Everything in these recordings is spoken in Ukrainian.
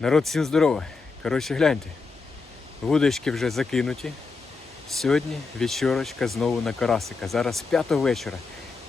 Народ, всім здорово. Коротше, гляньте. Вудочки вже закинуті. Сьогодні вечорочка знову на карасика. Зараз п'ята вечора.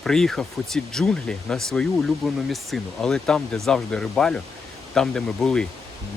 Приїхав у ці джунглі на свою улюблену місцину, але там, де завжди рибалю, там, де ми були,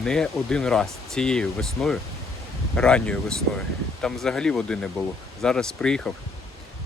не один раз цією весною, ранньою весною, там взагалі води не було. Зараз приїхав,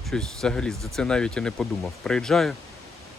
щось взагалі за це навіть і не подумав. Приїжджаю,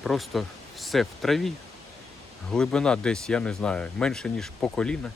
просто все в траві, глибина десь, я не знаю, менше ніж по коліна.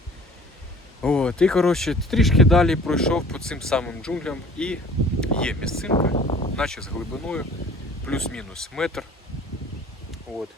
От, і коротше, трішки далі пройшов по цим самим джунглям і є місцинка, наче з глибиною, плюс-мінус метр. От.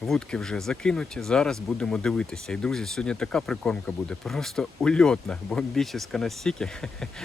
Вудки вже закинуті, зараз будемо дивитися. І друзі, сьогодні така прикормка буде, просто ульотна, бомбічна настільки.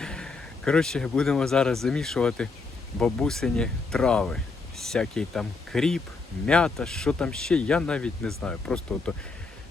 Коротше, будемо зараз замішувати бабусині трави. Всякий там кріп, м'ята, що там ще, я навіть не знаю. Просто ото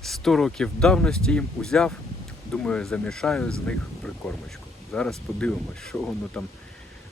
100 років давності їм узяв, думаю, замішаю з них прикормочку. Зараз подивимось, що воно там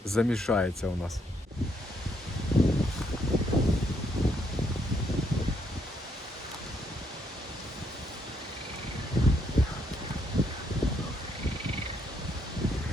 замішається у нас.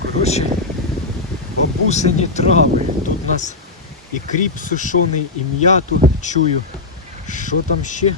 Коротше, бабусині трави. Тут у нас і кріп сушений, і м'яту чую. Що там ще?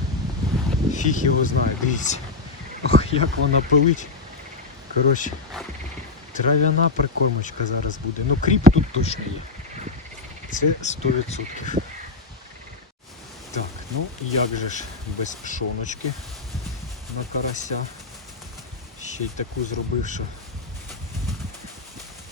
Фіг його знає, дивіться. Ох, як вона пилить. Коротше, трав'яна прикормочка зараз буде. Ну кріп тут точно є. Це 100%. Так, ну як же ж без пшоночки на карася. Ще й таку зробив, що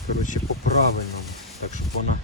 коротше по-правильному. Так щоб вона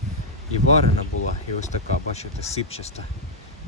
і варена була, і ось така, бачите, сипчаста.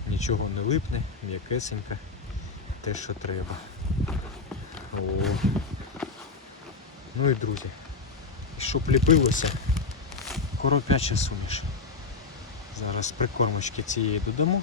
Нічого не липне, м'якесенька, те, що треба. О. Ну і друзі. Щоб ліпилося, коропяча суміш. Зараз прикормочки цієї додамо.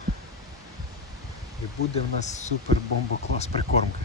І буде в нас супер бомбо клас прикормка.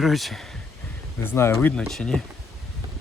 Коротше, не знаю, видно чи ні.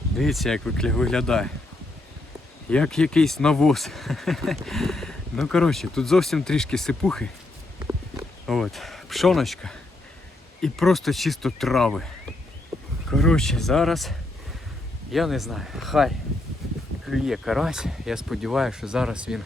Дивіться, як виглядає. Як якийсь навоз. ну коротше, тут зовсім трішки сипухи. От, пшоночка. І просто чисто трави. Коротше, зараз я не знаю, хай клює карась. Я сподіваюся, що зараз він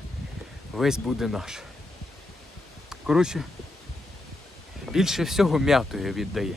весь буде наш. Коротше, більше всього м'ятою віддає.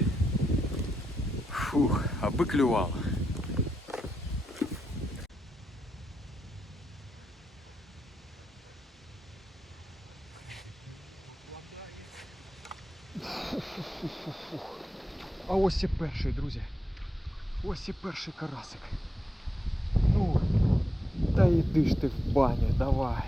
Фух, аби клювало. А ось і перший, друзі. Ось і перший карасик. Ну, та йди ж ти в баню, давай.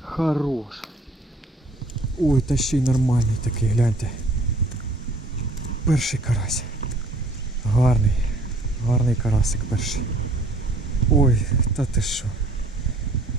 Хорош. Ой, та ще й нормальний такий, гляньте. Перший карась. Гарний, гарний карасик перший. Ой, та ти що?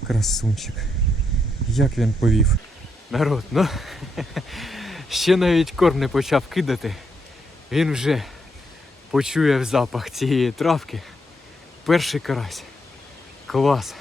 Красунчик. Як він повів. Народ, ну ще навіть корм не почав кидати. Він вже почує запах цієї травки. Перший карась. Клас.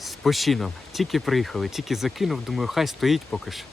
З почином. Тільки приїхали, тільки закинув, думаю, хай стоїть поки що.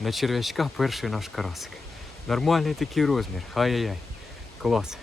На черв'ячка перший наш карасик. Нормальний такий розмір. Ай-яй-яй. Клас.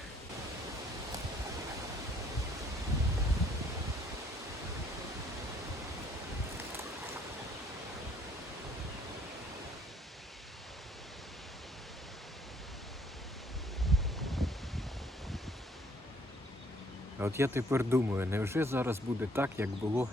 От я тепер думаю, невже зараз буде так, як було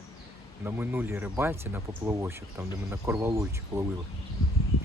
на минулій рибальці на поплавочок, там де ми на корвалойчик ловили.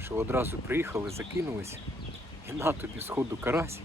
Що одразу приїхали, закинулись, і на тобі сходу карась.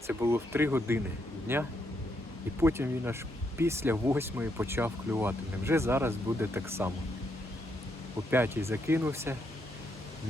Це було в 3 години дня. І потім він аж після восьмої почав клювати. Невже зараз буде так само? О п'ятій закинувся,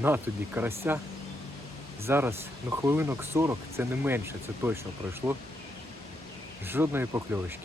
на тобі карася. Зараз ну хвилинок 40, це не менше, це точно пройшло. Жодної покльовочки.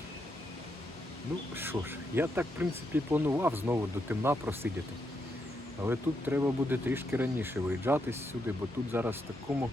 Ну що ж, я так в принципі планував знову до темна просидіти. Але тут треба буде трішки раніше виїжджати сюди, бо тут зараз в такому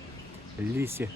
лісі,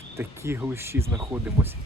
в такій глуші знаходимося.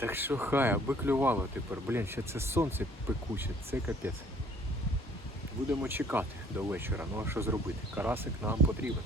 Так що хай, аби клювало тепер. Блін, ще це сонце пекуче, це капець. Будемо чекати до вечора. Ну а що зробити? Карасик нам потрібен.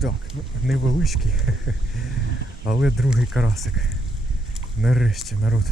Так, ну невеличкий, але другий карасик. Нарешті народ.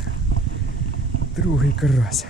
Другий карась.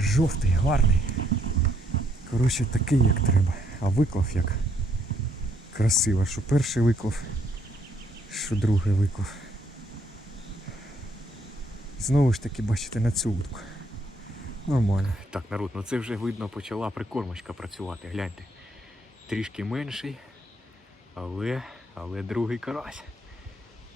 Жовтий, гарний. Коротше, такий як треба. А виклав як красиво, що перший виклав, що другий виклав. Знову ж таки, бачите, на цю утку. Нормально. Так, народ, ну це вже видно почала прикормочка працювати. Гляньте. Трішки менший, але, але другий карась.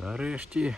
Нарешті.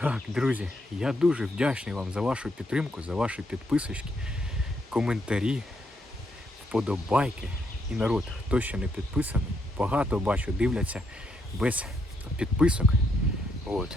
Так, друзі, я дуже вдячний вам за вашу підтримку, за ваші підписочки, коментарі, вподобайки. І народ, хто ще не підписаний, багато бачу, дивляться без підписок. От.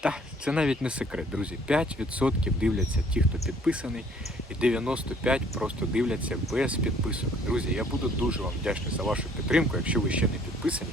Та це навіть не секрет, друзі. 5% дивляться ті, хто підписаний, і 95% просто дивляться без підписок. Друзі, я буду дуже вам вдячний за вашу підтримку. Якщо ви ще не підписані,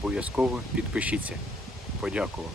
обов'язково підпишіться. Подякував.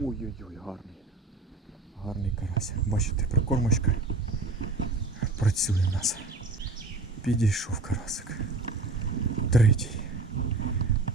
Ой-ой-ой, гарний. Гарний карась. Бачите, прикормочка працює в нас. Підійшов карасик. Третій.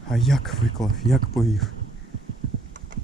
А як виклав, як повів.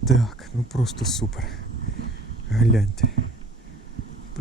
Так, ну просто супер. Гляньте.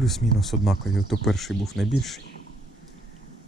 Плюс-мінус однакові. То перший був найбільший.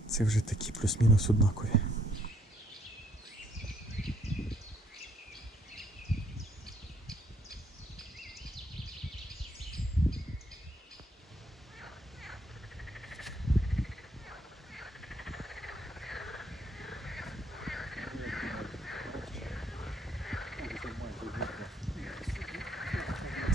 Це вже такі плюс-мінус однакові.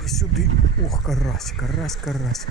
Сюди. Ох, карась, карась, карась.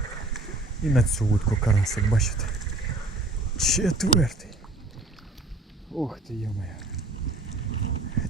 І на цю утку карасик, бачите. Четвертий. Ох ти моя.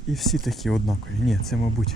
І всі такі однакові. Ні, це мабуть.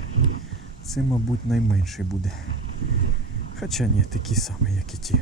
Це, мабуть, найменший буде. Хоча ні, такі самі, як і ті.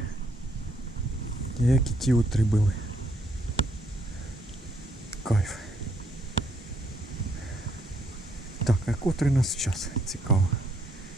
Як і ті от три були. Кайф. Так, а котрий нас час? Цікаво.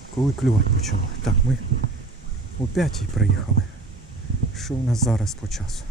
Коли клювати почало. Так, ми о п'ятій приїхали. Що у нас зараз по часу?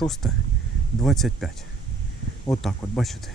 6.25. Отак от, бачите?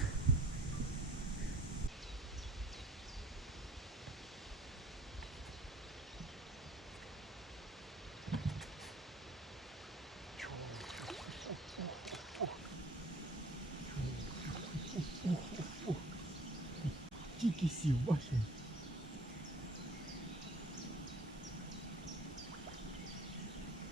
Тільки сів, бачите?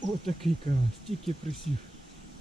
Отакий карась, тільки присів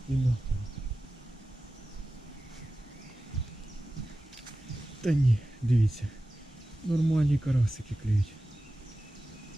і на там. Та ні, дивіться. Нормальні карасики клюють.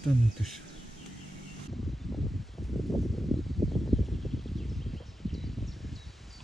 Та ну ти ж.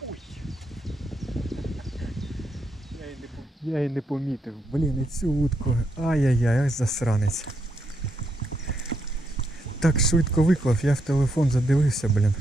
Ой. Я і не помітив. Блін, і цю утку. Ай-яй-яй, аж засранець. Так швидко виклав, я в телефон задивився, блін.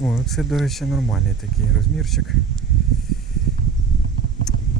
О, це, до речі, нормальний такий розмірчик.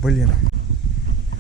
Блін.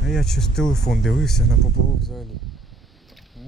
А я щось телефон дивився на поплавок взагалі.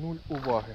Нуль уваги.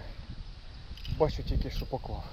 Бачу тільки, що поклав.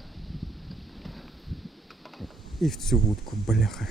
І в цю вудку, бляха.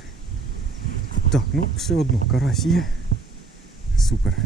Так, ну все одно, карась є. Супер.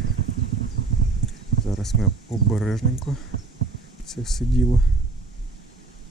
Зараз ми обережненько це все діло.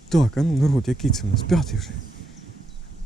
Так, а ну народ, який це у нас? П'ятий вже.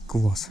Клас.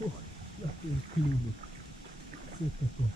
Ох, як він клюнув. Це таке.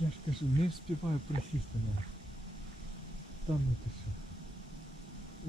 Я ж кажу, не встигаю присісти навіть. Там ну ти що.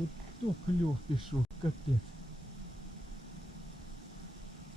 От то кльов пішов, капець.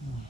Ой.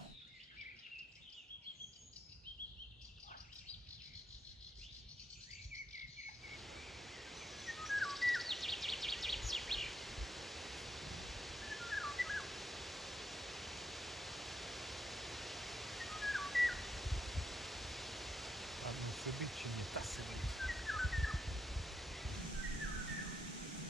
А він сидить чи ні? Та сидить.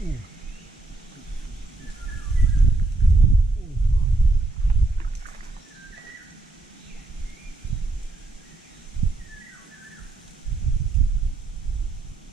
Ух. Ух.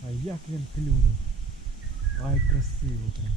А як він клюнув? Ай, красиво прям.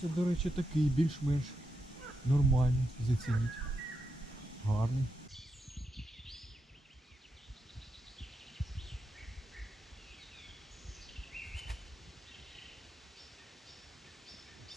Це, до речі, такий більш-менш нормальний, зацініть. Гарний.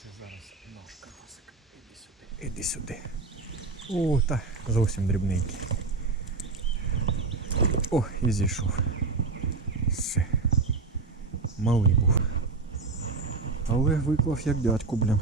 Це зараз наш карасик. Іди сюди. Іди сюди. О, та зовсім дрібненький. О, і зійшов. Все. Малий був. Але виклав як дядьку, блін.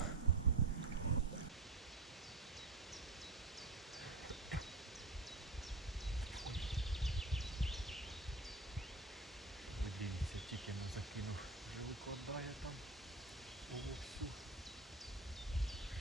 Дивіться, тільки не закинув. Вже викладає там у вовсю.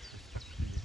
Щось так клює.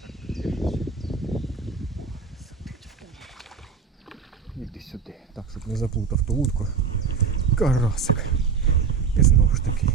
Так клює щось. О, сидить. Іди сюди. Не заплутав ту вудку. Карасик. І знову ж таки.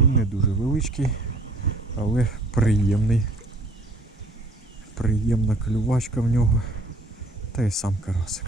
Не дуже величкий, але приємний. Приємна клювачка в нього. Та й сам карасик.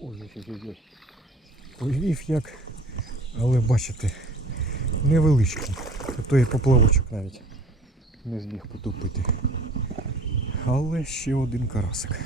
Ой-ой-ой. Повів як, але бачите, невеличкий. А то і поплавочок навіть не зміг потупити. Але ще один карасик.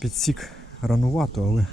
Підсік ранувато, але,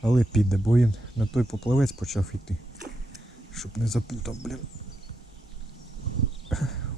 але піде, бо він на той поплавець почав йти. Щоб не заплутав, блін.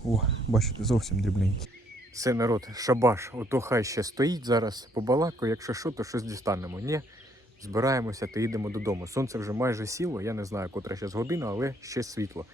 О, бачите, зовсім дрібненький. Це народ, шабаш, ото хай ще стоїть зараз побалако, якщо що, то щось дістанемо. Ні, збираємося та їдемо додому. Сонце вже майже сіло, я не знаю, котра зараз година, але ще світло.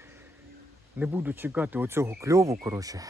Не буду чекати оцього кльову, коротше,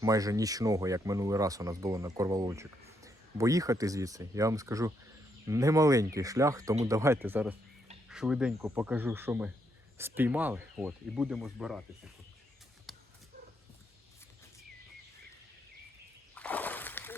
майже нічного, як минулий раз у нас було на корвалончик. Бо їхати звідси, я вам скажу, немаленький шлях, тому давайте зараз швиденько покажу, що ми спіймали. От, і будемо збиратися.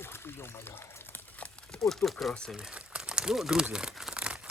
Ух ти, йо-моє. Ото красені. Ну, друзі,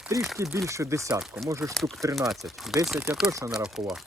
трішки більше десятку, може штук 13. 10 я точно нарахував.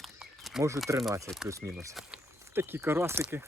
Може 13 плюс-мінус. Такі карасики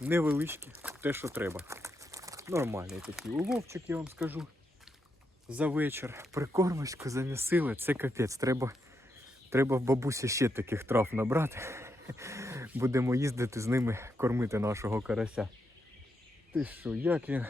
невеличкі, те, що треба. Нормальний такий уловчик, я вам скажу. За вечір. Прикормочку замісили, це капець. Треба, треба в бабусі ще таких трав набрати. Будемо їздити з ними кормити нашого карася. Ти що, як він?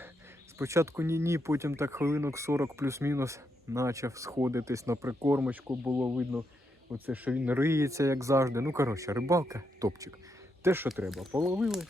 Спочатку ні-ні, потім так хвилинок 40 плюс-мінус почав сходитись на прикормочку, було видно. Оце, що він риється, як завжди. Ну, коротше, рибалка, топчик. Те, що треба. Половили,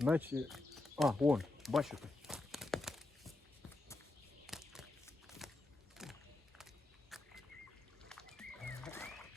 наче. А, вон, бачите?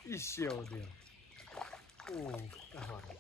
І ще один. О, гарно.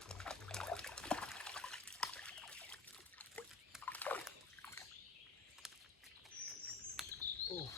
О,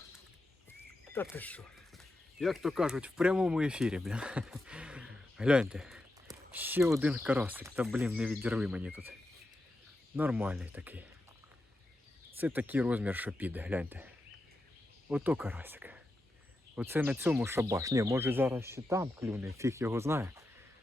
та ти що? Як то кажуть, в прямому ефірі, бля. Гляньте. Ще один карасик. Та блін, не відірви мені тут. Нормальний такий. Це такий розмір, що піде, гляньте. Ото карасик. Оце на цьому шабаш. Ні, може зараз ще там клюне, фіг його знає.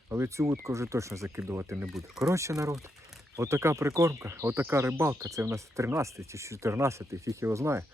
Але цю утку вже точно закидувати не буду. Коротше, народ, отака прикормка, отака рибалка. Це в нас 13 чи 14, фіг його знає.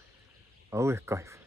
Але кайф.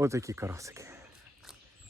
Отакі карасики.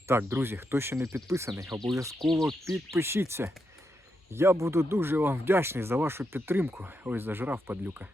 Так, друзі, хто ще не підписаний, обов'язково підпишіться. Я буду дуже вам вдячний за вашу підтримку. Ось зажрав падлюка.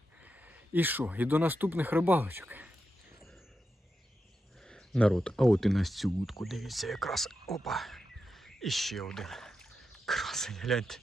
І що? І до наступних рибалочок. Народ, а от і на цю вудку, дивіться, якраз. Опа! І ще один. Красень, гляньте.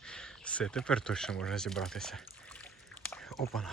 Все, тепер точно можна зібратися. Опана.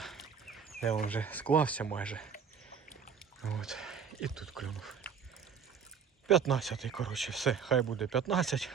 Я вже склався майже. От. І тут клюнув. 15, коротше, все, хай буде 15.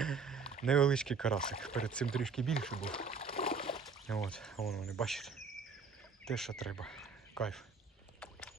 Невеличкий карасик. Перед цим трішки більше був. От, Вон воно не бачите. Те, що треба. Кайф.